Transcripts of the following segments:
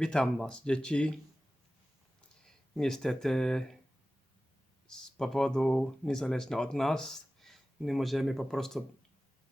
Witam Was, dzieci. Niestety, z powodu niezależny od nas, nie możemy po prostu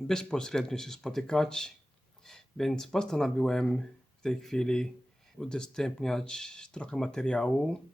bezpośrednio się spotykać, więc postanowiłem w tej chwili udostępniać trochę materiału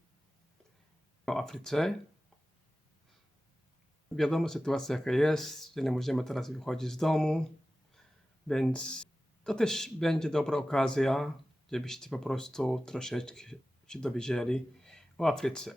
o Afryce. Wiadomo, sytuacja jaka jest, że nie możemy teraz wychodzić z domu, więc to też będzie dobra okazja, żebyście po prostu troszeczkę się dowiedzieli o Afryce.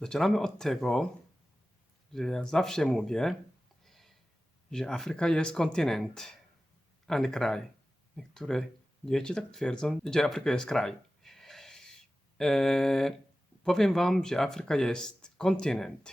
Zaczynamy od tego, że ja zawsze mówię, że Afryka jest kontynent, a nie kraj. Niektóre dzieci tak twierdzą, że Afryka jest kraj. Eee, powiem Wam, że Afryka jest kontynent.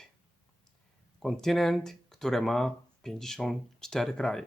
Kontynent, który ma 54 kraje.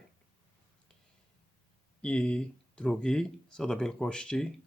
I drugi co do wielkości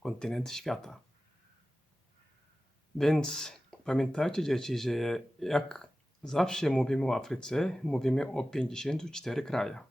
kontynent świata. Więc pamiętajcie dzieci, że jak zawsze mówimy o Afryce, mówimy o 54 krajach.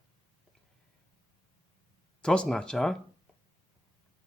To oznacza,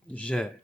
że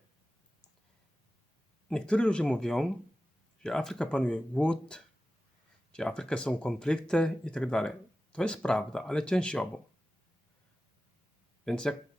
niektórzy ludzie mówią, że Afryka panuje głód, że Afryka są konflikty i tak. To jest prawda, ale częściowo. Więc jak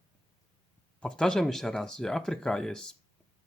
powtarzam jeszcze raz, że Afryka jest,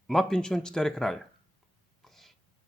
ma 54 kraje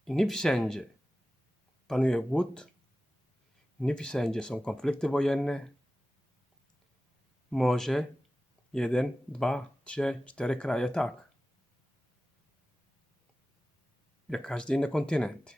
i nie wszędzie panuje głód, nie wszędzie są konflikty wojenne. Może jeden, dwa, trzy, cztery kraje tak. Jak każdy inny kontynent.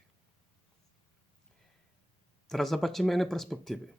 Teraz zobaczymy inne perspektywy.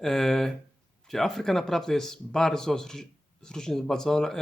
E, że Afryka naprawdę jest bardzo zróż- zróżnicowana,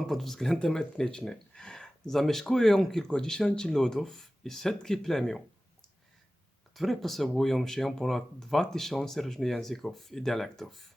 e, pod względem etnicznym. Zamieszkuje ją kilkadziesiąt ludów i setki plemion, które posługują się ponad 2000 różnych języków i dialektów.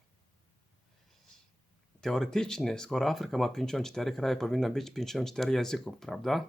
Teoretycznie, skoro Afryka ma 54 kraje, powinno być 54 języków, prawda?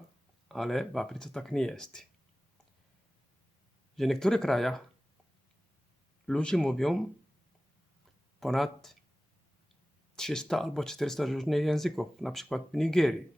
Ale w Afryce tak nie jest. W niektórych krajach ludzie mówią ponad 300 albo 400 różnych języków, na przykład w Nigerii.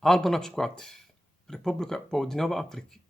Albo na przykład Republika Południowa Afryki.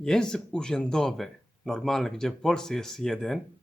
Język urzędowy, normalny, gdzie w Polsce jest jeden,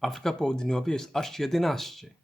Afryka Południowa jest aż 11.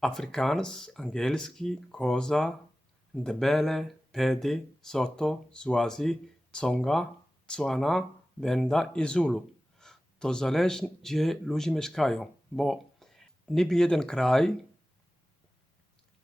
Afrikaans, angielski, Koza, Ndebele, Pedi, Soto, Swazi, Tsonga, Tswana, Wenda i Zulu. To zależy, gdzie ludzie mieszkają, bo niby jeden kraj,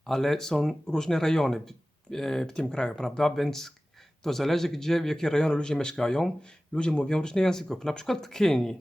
ale są różne rejony w, e, tym kraju, prawda? Więc to zależy, gdzie, w jakie rejony ludzie mieszkają. Ludzie mówią różne języków. Na przykład w Kenii,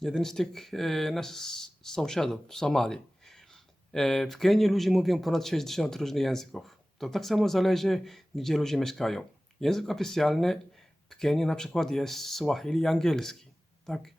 jeden z tych e, naszych sąsiadów, w Somalii. E, w Kenii ludzie mówią ponad 60 różnych języków. To tak samo zależy, gdzie ludzie mieszkają. Język oficjalny w Kenii na przykład jest Swahili angielski, tak?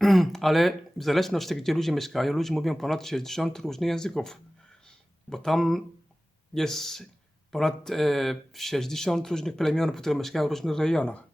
Ale w zależności gdzie ludzie mieszkają, ludzie mówią ponad 60 różnych języków, bo tam jest ponad e, 60 różnych plemionów, które mieszkają w różnych rejonach.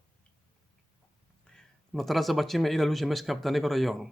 No teraz zobaczymy, ile ludzi mieszka w danego rejonu.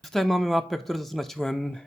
Tutaj mamy mapę, którą zaznaczyłem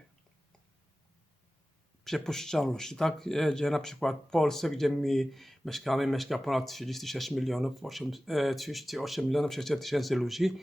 przepuszczalność, tak? E, Gdzie na przykład w Polsce, gdzie my mieszkamy, mieszka ponad 36 milionów, 8, e, 38 milionów 600 tysięcy ludzi,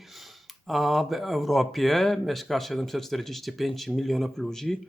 a w Europie mieszka 745 milionów ludzi,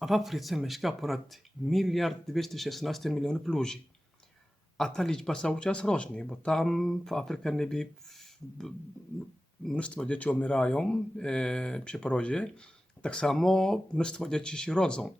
a w Afryce mieszka ponad miliard 216 milionów ludzi. A ta liczba cały czas rośnie, bo tam w Afryce niby mnóstwo dzieci umierają e, przy porodzie, tak samo mnóstwo dzieci się rodzą.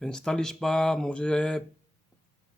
Więc ta liczba może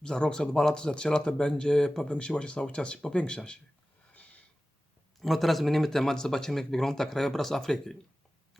za rok, za dwa lata, za trzy lata będzie powiększyła się cały czas, się powiększa się. No teraz zmienimy temat, zobaczymy jak wygląda krajobraz Afryki.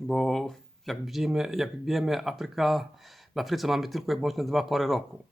Bo jak widzimy, jak wiemy, Afryka, w Afryce mamy tylko i wyłącznie dwa pory roku.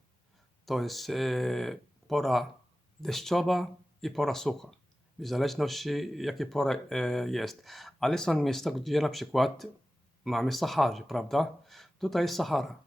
To jest e, pora deszczowa i pora sucha. W zależności jakie pora e, jest. Ale są miejsca, gdzie na przykład mamy Saharzy, prawda? Tutaj jest Sahara.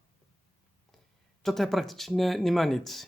Tutaj praktycznie nie ma nic.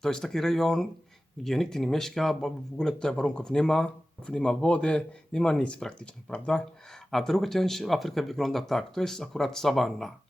To jest taki rejon, gdzie nikt nie mieszka, bo w ogóle tutaj warunków nie ma, nie ma wody, nie ma nic praktycznie, prawda? A druga część Afryki wygląda tak, to jest akurat sawanna.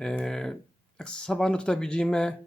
E, Jak sawanny tutaj widzimy,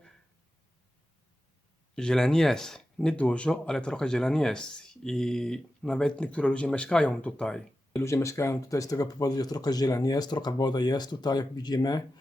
zieleni jest. Nie dużo, ale trochę zieleni jest. I nawet niektórzy ludzie mieszkają tutaj. Ludzie mieszkają tutaj z tego powodu, że trochę zieleni jest, trochę wody jest tutaj, jak widzimy,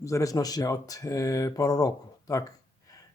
w zależności od e, roku, tak.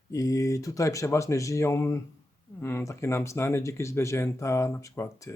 I tutaj przeważnie żyją mm, takie nam znane dzikie zwierzęta, na przykład e,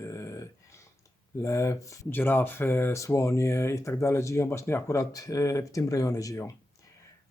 lew, żyrafy, słonie i tak dalej, żyją właśnie akurat e, w tym rejonie żyją.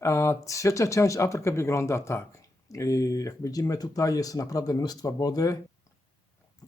A trzecia część Afryki wygląda tak. I jak widzimy tutaj jest naprawdę mnóstwo wody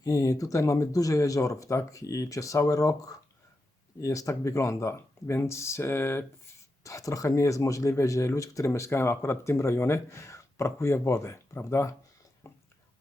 i tutaj mamy dużo jeziorów, tak? I przez cały rok jest tak wygląda. Więc e, trochę nie jest możliwe, że ludzie, którzy mieszkają akurat w tym rejonie, brakuje wody, prawda?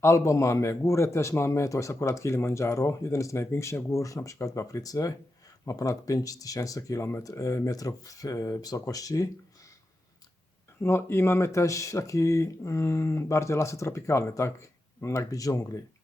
Albo mamy górę też mamy, to jest akurat Kilimandżaro, jeden z największych gór na przykład w Afryce. Ma ponad 5000 km metrów e, wysokości. No i mamy też taki mm, bardziej lasy tropikalne, tak? Jakby dżungli.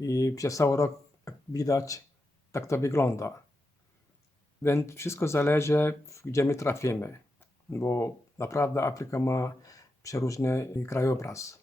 I przez cały rok, widać, tak to wygląda. Więc wszystko zależy, gdzie my trafimy, bo naprawdę Afryka ma przeróżny krajobraz.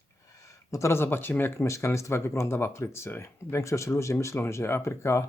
No teraz zobaczymy, jak mieszkalnictwo wygląda w Afryce. Większość ludzi myślą, że Afryka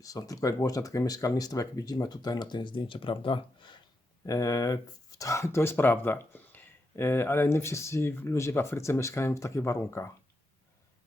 są tylko i wyłącznie takie mieszkalnictwo, jak widzimy tutaj na tym zdjęciu, prawda? E, to, to jest prawda. E, ale nie wszyscy ludzie w Afryce mieszkają w takich warunkach.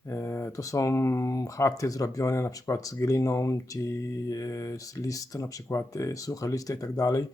E, To są chaty zrobione na przykład z gliną, czy e, z list, na przykład e, suche listy i tak dalej.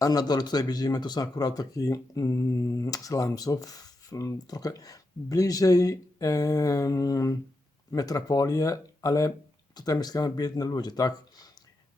A na dole tutaj widzimy, to są akurat takie mm, slumsów, mm, trochę bliżej em, metropolii, ale tutaj mieszkają biedne ludzie, tak?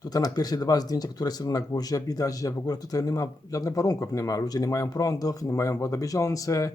Tutaj na pierwsze dwa zdjęcia, które są na górze, widać, że w ogóle tutaj nie ma żadnych warunków, nie ma. Ludzie nie mają prądów, nie mają wody bieżące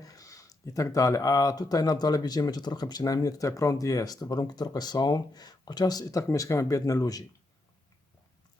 i tak dalej. A tutaj na dole widzimy, że trochę przynajmniej tutaj prąd jest, warunki trochę są, chociaż i tak mieszkają biedne ludzie.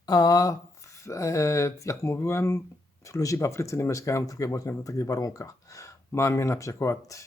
A w, e, jak mówiłem, ludzie w Afryce nie mieszkają tylko i wyłącznie w takich warunkach. Mamy na przykład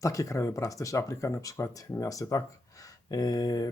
taki krajobraz, też Afryka, na przykład miasto, tak? E,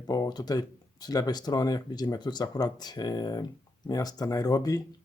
bo tutaj z lewej strony, jak widzimy, tu jest akurat e, miasto Nairobi.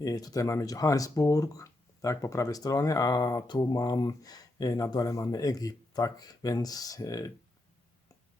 I tutaj mamy Johannesburg, tak, po prawej stronie, a tu mam, e, na dole mamy Egipt, tak? Więc e,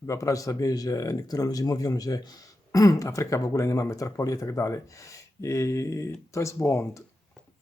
wyobraź sobie, że niektórzy ludzie mówią, że Afryka w ogóle nie ma metropolii i tak dalej. I to jest błąd,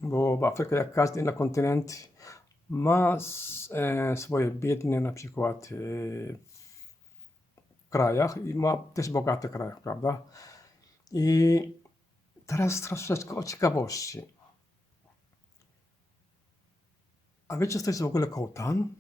bo w Afryce, jak każdy inny kontynent, ma e, swoje biedne na przykład krajach i ma też bogate krajach, prawda? I teraz troszeczkę o ciekawości. A wiecie, co to jest w ogóle kołtan?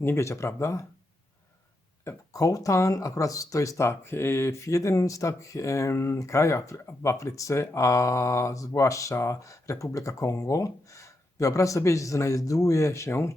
Nie wiecie, prawda? Kołtan akurat to jest tak, e, w jeden z tak em, krajów w Afryce, a zwłaszcza Republika Kongo, wyobraź sobie, że znajduje się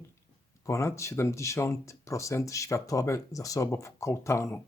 ponad 70% światowych zasobów kołtanu.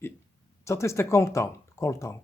I co to jest ten kołtan? Kołtan.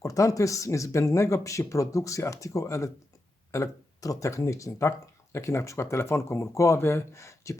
Kołtan to jest niezbędnego przy produkcji artykułów ele- elektrotechnicznych, tak? Jakie na przykład telefon komórkowy, czy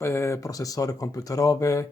e, procesory komputerowe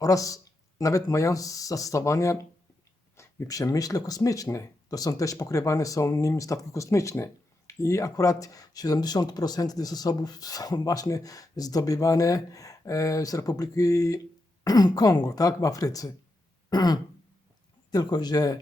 oraz nawet mają zastosowanie w przemyśle kosmicznym. To są też pokrywane są nim statki kosmiczne. I akurat 70% tych zasobów są właśnie zdobywane e, z Republiki Kongo, tak, w Afryce. Tylko, że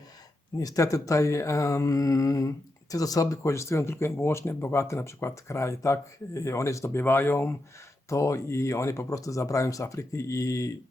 niestety tutaj em, te zasoby korzystają tylko i wyłącznie bogate na przykład kraje, tak? One zdobywają to i one po prostu zabrają z Afryki i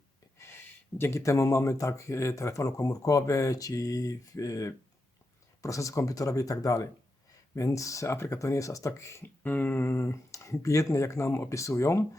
dzięki temu mamy tak e, telefony komórkowe czy e, procesy komputerowe i tak dalej. Więc Afryka to nie jest aż tak mm, biedne, jak nam opisują.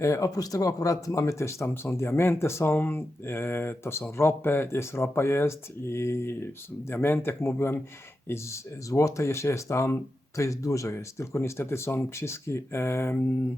E, oprócz tego akurat mamy też tam są diamenty, są, e, to są ropy, jest ropa jest i diamenty, jak mówiłem, i z, złote jeszcze jest tam, to jest dużo jest, tylko niestety są wszystkie em,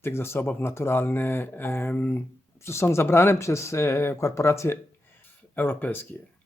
tych zasobów naturalnych, em, są zabrane przez e, korporacje europejskie.